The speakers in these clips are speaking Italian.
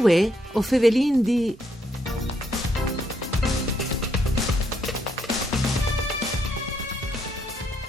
Uè, o Fevelin di...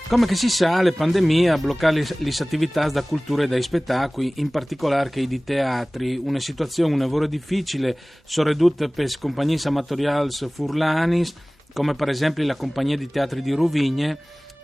Come che si sa, le pandemie ha bloccato le attività da cultura e dai spettacoli, in particolare che di teatri, una situazione un lavoro difficile, soprattutto per compagnie amatoriali furlanis, come per esempio la compagnia di teatri di Ruvigne,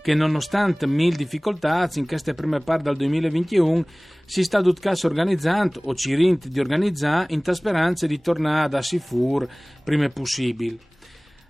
che nonostante mille difficoltà, in queste prime parti del 2021, si sta tutto organizzando, o ci rint di organizzare, in speranza di tornare da Sifur prima possibile.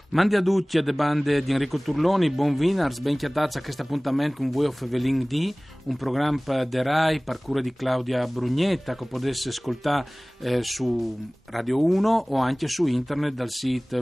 Mandi a tutti de bande di Enrico Turloni, buon Winners, ben chiatazza a questo appuntamento con voi of Evelyn D, un programma de RAI per cura di Claudia Brugnetta che potesse ascoltare eh, su Radio 1 o anche su internet dal sito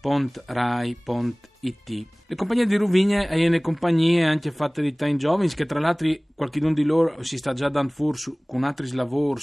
www.fvg.rai.it. Le compagnie di Ruvigne e le compagnie anche fatte di Time Jovins, che tra l'altro qualcuno di loro si sta già dando fuori con altri lavori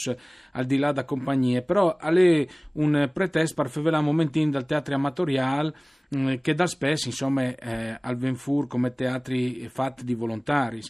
al di là da compagnie, però è un pretesto per fare un momentino dal teatro amatoriale mm, che da spesso insomma eh, al Venfur come teatri fatti di volontari.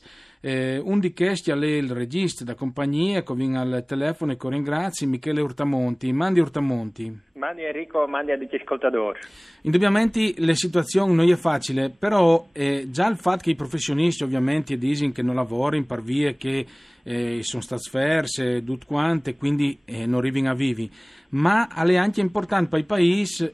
Eh, un di questi è il regista da compagnia che viene al telefono e che ringrazio Michele Urtamonti. Mandi Urtamonti. Mandi Enrico, mandi a tutti gli ascoltatori. Indubbiamente la situazione non è facile, però eh, già il fatto che i professionisti ovviamente dicono che non lavorano per vie che eh, sono state sferse, tutte quante, quindi eh, non arrivano a vivi, ma è anche importante per i paesi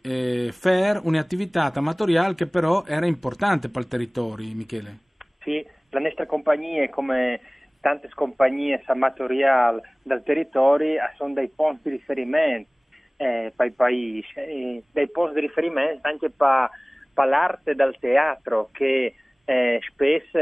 eh, fare un'attività amatoriale che però era importante per il territorio, Michele. Sì, la nostra compagnia, come tante compagnie amatoriali del territorio, sono dei punti di riferimento eh, per i paesi, eh, dei punti di riferimento anche per pa l'arte del teatro che eh, spesso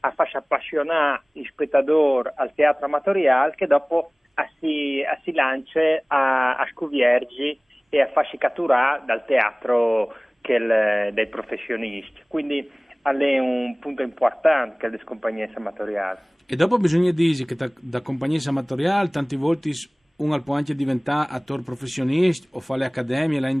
fa appassionare gli spettatori al teatro amatoriale che dopo si, si lancia a, a scuviergi e a farsi catturare dal teatro il, dei professionisti. Quindi è un punto importante che le compagnie amatoriali. E dopo bisogna dire che da, da compagnie amatoriali tanti volte uno può anche diventare attore professionista o fare le accademie là in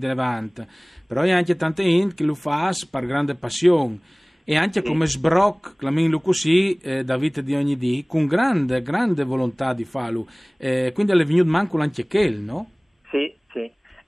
Levante, però è anche tante gente che lo fa per grande passione e anche come sbroc, chiamiamolo così, eh, da vita di ogni dì, con grande, grande volontà di farlo. Eh, quindi è venuto manco anche quel, no?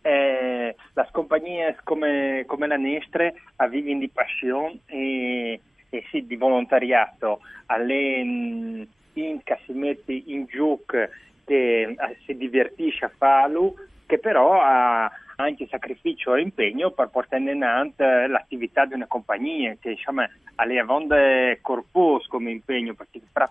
Eh, le compagnie come, come la nostra vivono di passione e, e sì, di volontariato. Alle mm, in che si mette in gioco che eh, si divertisce a farlo, che però ha anche sacrificio e impegno per portare in avanti l'attività di una compagnia, che insomma ha le avonde corpus come impegno, perché fra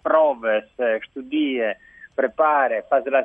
prove, studie, prepare, fare la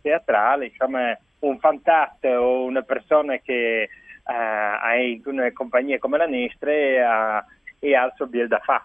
teatrale, insomma un fantasto o una persona che eh, ha in una compagnia come la nostra ha, e ha il suo biel da fare.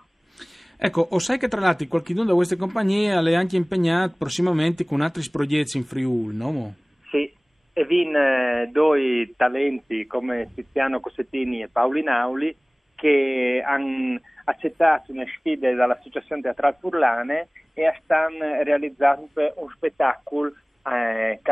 Ecco, o sai che tra l'altro qualcuno da queste compagnie è anche impegnato prossimamente con altri progetti in Friuli, no? Sì, e vin eh, due talenti come Tiziano Cossettini e Paoli Nauli che hanno accettato una sfida dall'Associazione Teatrale Furlane e stanno realizzando un spettacolo eh, che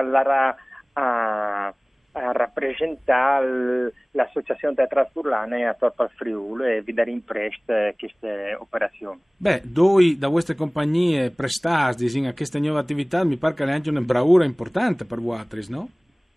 a a rappresentare l'associazione teatrale furlana a Torpa Friuli e vi dare in prest queste operazioni. Beh, due da queste compagnie prestate a queste nuove attività mi pare che è anche una bravura importante per voi, no?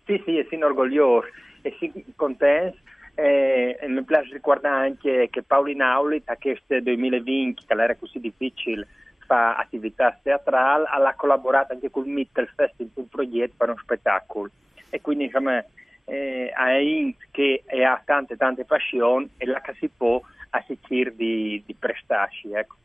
Sì, sì, e sono orgoglioso e sono contento e, e mi piace ricordare anche che Paoli Nauli a questo 2020, che era così difficile fa attività teatrali, ha collaborato anche con il Mittelfest in un progetto per un spettacolo e quindi insomma eh, è che ha tante tante passioni e la che si può assicurare di, di prestarsi. Ecco.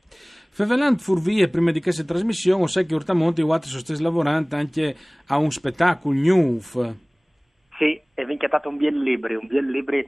Fevelant Furvie, prima di questa trasmissione, sai che Urtamonti e sono stati lavorando anche a un spettacolo new. Sì, è vincatato un bel libro, un bel libro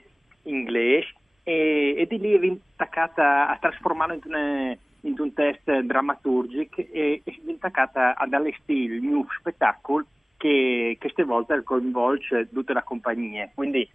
inglese e, e, di lì è attaccata a trasformarlo in, una, in un test drammaturgico e, è attaccata ad allestire il new spettacolo che queste volte coinvolge tutta la compagnia, quindi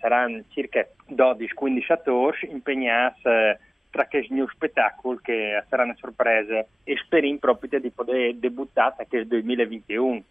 saranno circa 12-15 attori impegnati eh, tra questi nuovi spettacoli che saranno sorprese e speriamo proprio di poter debuttare a questo 2021.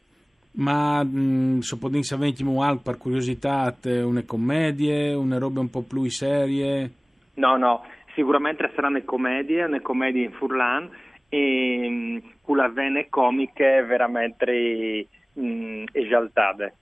Ma mh, se potessi avere anche per curiosità una commedie, una roba un po' più serie? No, no, sicuramente saranno commedie, una commedia in Furlan e mm, con la vene comiche veramente mh, mm, esaltate.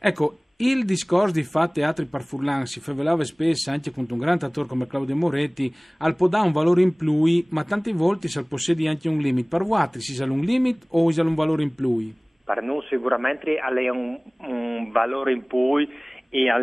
Ecco, il discorso di fare teatri per Furlan si favelava spesso anche con un grande attore come Claudio Moretti, al può dare un valore in più, ma tante volte si possiede anche un limite. Per voi si sa un limite o si ha un valore in più? Per noi sicuramente ha un, un valore in più e ha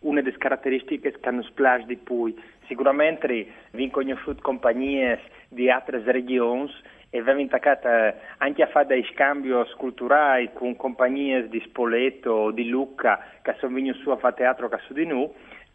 una delle caratteristiche che hanno splash di più. Sicuramente vi conosciuto compagnie di altre regioni e abbiamo intaccato anche a fare dei scambi culturali con compagnie di Spoleto di Lucca che sono venuti su a fare teatro su di noi.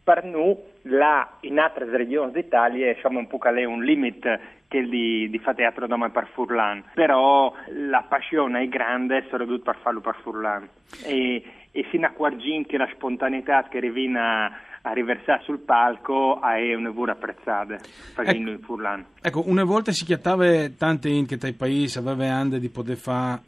Per noi, là, in altre regioni d'Italia, insomma, un po' è un limite che di, di fare teatro da per Furlan. Però la passione è grande, soprattutto per farlo per Furlan. E, e fino a quargin che la spontaneità che rivina a riversare sul palco è una buona apprezzata per ecco, in Furlan. Ecco, una volta si chiattava tante in che dai paesi aveva anche di poter fare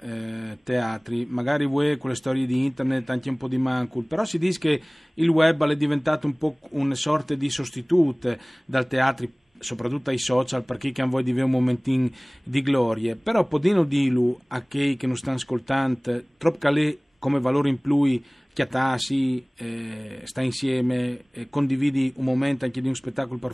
eh, teatri, magari voi con le storie di internet anche un po' di mancul, però si dice che il web è diventato un po' una sorta di sostituto dal teatro soprattutto ai social perché che voi di un momentino di gloria però podino dirlo a chi che non stanno ascoltando troppo calè come valore in più chiattasi, eh, sta insieme, eh, condividi un momento anche di un spettacolo per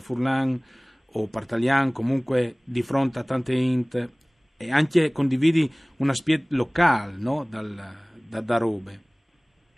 Furlan o per Talian, comunque di fronte a tante int e anche condividi una spiet locale no? Dal, da, da, robe.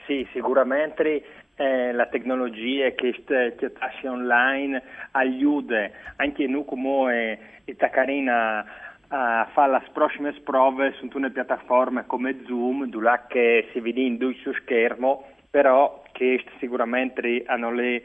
Sì, sicuramente eh, la tecnologia che chiattasi online aiuta anche noi come Itacarina a fare le prossime prove su una piattaforma come Zoom, dove che si vede in due su schermo, però che sicuramente hanno le,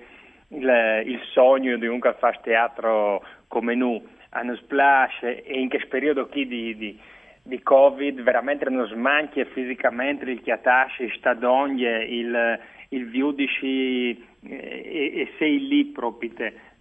il, il, sogno di un che fa teatro come noi, hanno splash e in questo periodo qui di, di, di Covid veramente non smanchia fisicamente il chiatasci, sta d'ogni, il, il viudici eh, e, e sei lì proprio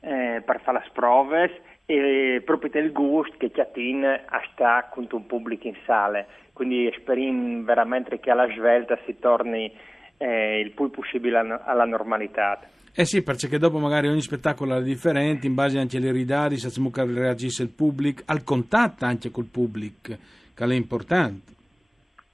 eh, per fare le prove e proprio del gusto che Chiatin sta con un pubblico in sale, quindi speriamo veramente che alla svelta si torni eh, il più possibile alla normalità. Eh sì, perché dopo magari ogni spettacolo è differente, in base anche alle ridadi, se reagisce il pubblico, al contatto anche col pubblico, che è importante.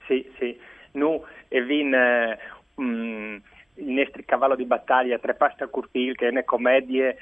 Sì, sì. Noi e vin eh, um, il nostro cavallo di battaglia, tre pasta curtil, che è una commedia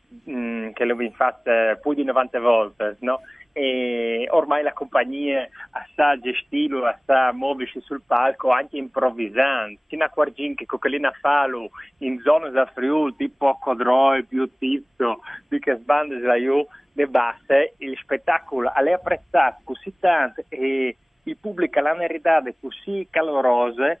Mm, che l'ho fatto più di 90 volte, no? E ormai la compagnia sa gestirlo, sa muoversi sul palco anche improvvisando. Fino a Quargin che Coccolina Falo in zone da Friuli, tipo Codroi, più Tizzo, di che sbande da io, le basse, il spettacolo è apprezzato così tanto e il pubblico l'ha ereditato così calorose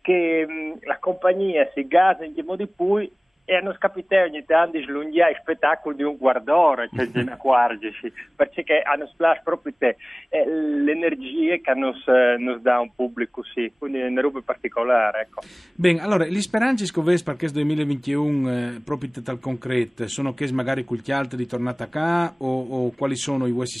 che mh, mm, la compagnia si gasa in modo di cui e hanno scapitato ogni tanto di slunghiare spettacoli di un guardore, cioè di una quargici, perché hanno splash proprio te, eh, l'energia che hanno nos dà un pubblico, sì, quindi è una roba particolare, ecco. Bene, allora, le speranze scovese per questo 2021, eh, proprio tal concreto, sono che magari quel che altro di tornata a o, o, quali sono i vostri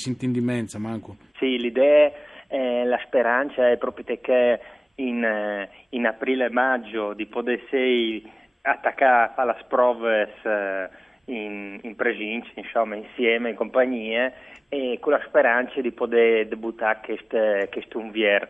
sentimenti, Manco? Sì, l'idea, eh, la speranza è proprio che in, eh, in aprile e maggio di poter sei attaccare a le prove eh, in, in presenza, insomma, insieme, in compagnia, e con la speranza di poter debuttare questo, questo unvier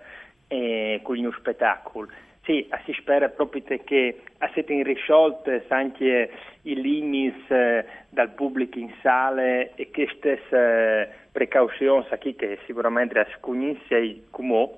eh, con il spettacolo. Sì, si spera proprio che siete risolte anche i limiti eh, dal pubblico in sale e queste eh, precauzioni che sicuramente a scugnisse come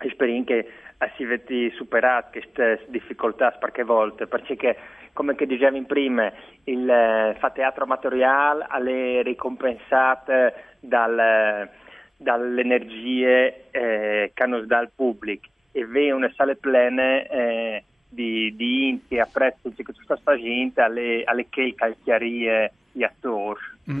e speriamo che si vedi superate queste difficoltà qualche volta, perché come che dicevi prima, il eh, fa teatro amatoriale è ricompensato dal, dalle energie eh, che hanno dà il pubblico e vede una sale plene eh, di, di inti apprezzo che tu stai facendo alle, alle che calchiarie gli attori mm.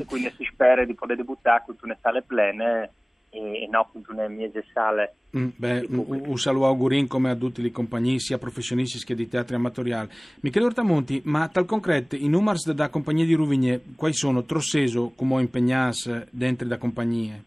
e quindi si spera di poter debuttare con una sale plene e, no appunto nelle mie sale. Mm, beh, un, un saluto augurin come a tutti le compagnie, sia professionisti che di teatri amatoriali. Michele Ortamonti, ma tal concreto, i numeri da compagnie di Rouvigne, quali sono? Trosseso come impegnasse dentro da compagnie?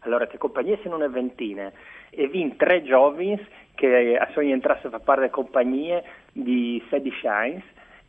Allora, le compagnie sono una ventina e vin tre giovani che sono entrati a far parte delle compagnie di 16 anni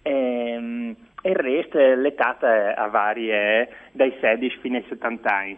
ehm, e il resto è l'età a varie dai 16 fino ai 70 anni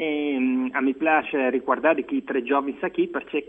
E, um, a mi piace ricordare che i tre giovani qui perché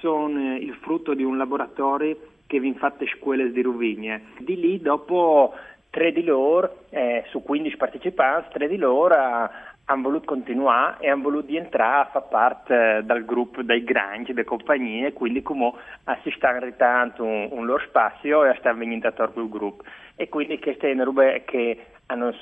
sono il frutto di un laboratorio che vi fatte scuole di Ruvigne. Di lì dopo tre di loro, eh, su 15 partecipanti, tre di loro hanno voluto continuare e hanno voluto entrare a fare parte del gruppo dei Grange, delle compagnie, quindi come si stanno ritando un, un, loro spazio e stanno venendo a torno il gruppo. E quindi queste sono robe che hanno,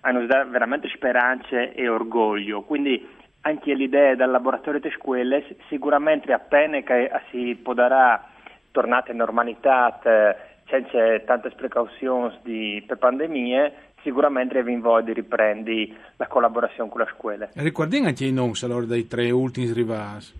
hanno dato veramente speranze e orgoglio. Quindi anche l'idea del laboratorio di scuole sicuramente appena che si potrà tornare in normalità eh, senza tante precauzioni di, per pandemie, sicuramente vi di riprendere la collaborazione con la scuola. Ricordiamo anche i nomi allora, dei tre ultimi rivasi?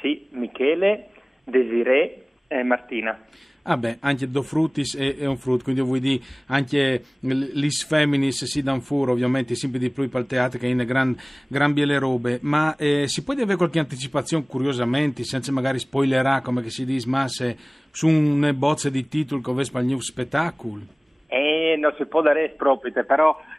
Sì, Michele, Desiree e Martina. Ah beh, anche Do Frutis è, è un frutto, quindi vuol dire anche l'is feminis si dan furo, ovviamente sempre di più per il teatro che in gran, gran biele robe, ma eh, si può avere qualche anticipazione curiosamente, senza magari spoilerà come si dice, ma se su un bozze di titolo come spagnolo spettacolo? Eh, non si può dare proprio, però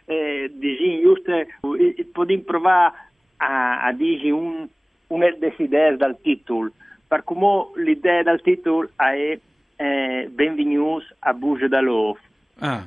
eh, dici giusto, eh, provare a, a dire un, un desiderio dal titolo, per come l'idea del titolo è eh, Benvenuti a Buge d'Alof. Ah.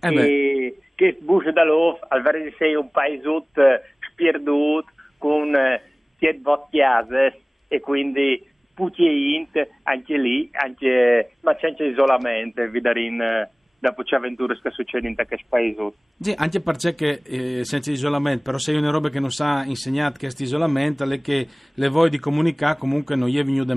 Eh e che Buge d'Alof, al vero sei un paesotto spierdut con eh, siete chiase e quindi puti anche lì, anche, ma c'è anche isolamento, vidarin eh, dopo c'è avventure che succedono in questo paese. Sì, anche perché eh, senza isolamento, però se una roba che non sa insegnare questo isolamento, è che le voi di comunicare comunque non è venuto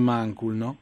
mancul, no?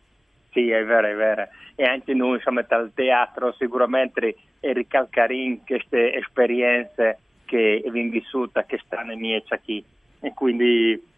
Sì, è vero, è vero. E anche noi, insomma, dal teatro sicuramente ricalcare queste esperienze che abbiamo vissuto, che stanno in mia qui. E quindi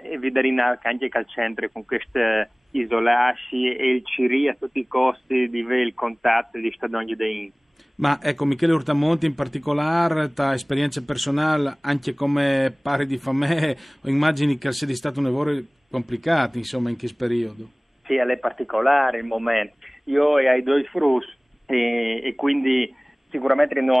e vedere anche al centro con queste isolarsi e il CIRI a tutti i costi di avere il contatto di stadoni dei ma ecco, Michele Urtamonti in particolare, da esperienza personale, anche come pari di famè, immagini che sia stato un lavoro complicato, insomma, in questo periodo. Sì, è particolare il momento. Io ho due frus e, e, quindi sicuramente non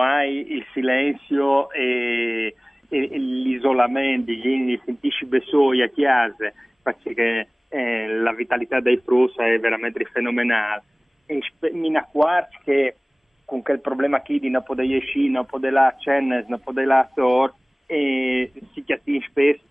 hai il silenzio e, e, e l'isolamento, quindi sentisci besoi a chiase, perché eh, la vitalità dei frus è veramente fenomenale. E mi accorgo che con quel problema qui di non poter uscire, non poter la cena, non poter la sor, e si chiatti spesso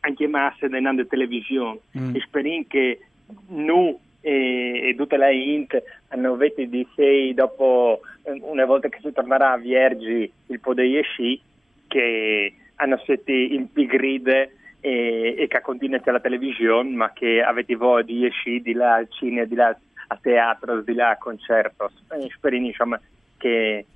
anche masse delle televisione. Mm. E speriamo che noi e, tutte le int hanno vetti di sei dopo una volta che si tornerà a Viergi il poder sci che hanno seti impigride e, e che continua la televisione ma che avete voi di sci di là al cinema di là a teatro di là a concerto spero insomma che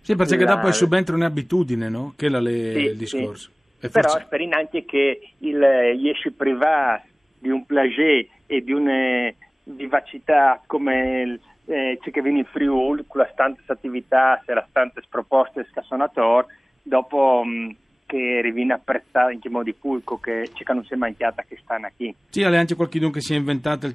sì perché la... dopo è subentro un'abitudine no? che è le, sì, il discorso sì. però spero anche che il Yesci privato di un plagé e di una vivacità come eh, c'è che viene in Friuli, con la tante attività, se la tante proposte scassonator, dopo mh, mm, che riviene apprezzata in che modi pubblico che ci non si è mangiata che stanno qui. Sì, c'è anche qualcuno che si è inventato il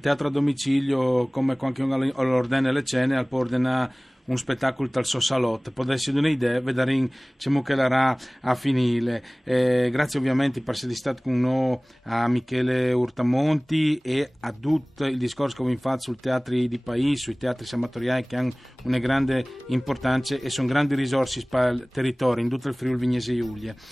teatro a domicilio come qualcuno all'ordine le cene, al ordine un spettacolo tal suo salotto. Può essere un'idea, vedere diciamo che la a finire. Eh, grazie ovviamente per essere stato con noi a Michele Urtamonti e a tutto il discorso che abbiamo fatto sul teatro di paese, sui teatri amatoriali che hanno una grande importanza e sono grandi risorse per il territorio, in tutto il Friuli Vignese Giulia.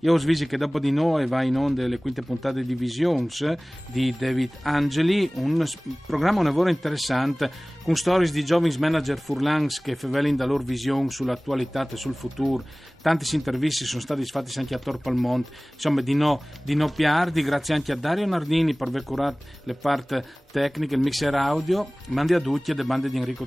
Io ho svisi che dopo di noi va in onda le quinte puntate di Visions di David Angeli, un programma, un lavoro interessante con stories di giovani manager furlans che vedono la loro visione sull'attualità e sul futuro. Tanti interviste sono stati fatti anche a Tor Palmont, insomma di no, di no piardi, grazie anche a Dario Nardini per aver curato le parti tecniche, il mixer audio, mandi a tutti e le bande di Enrico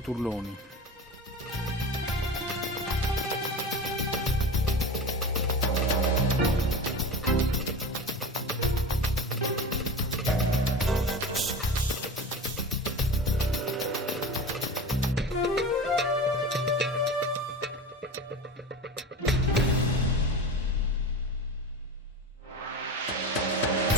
Turloni.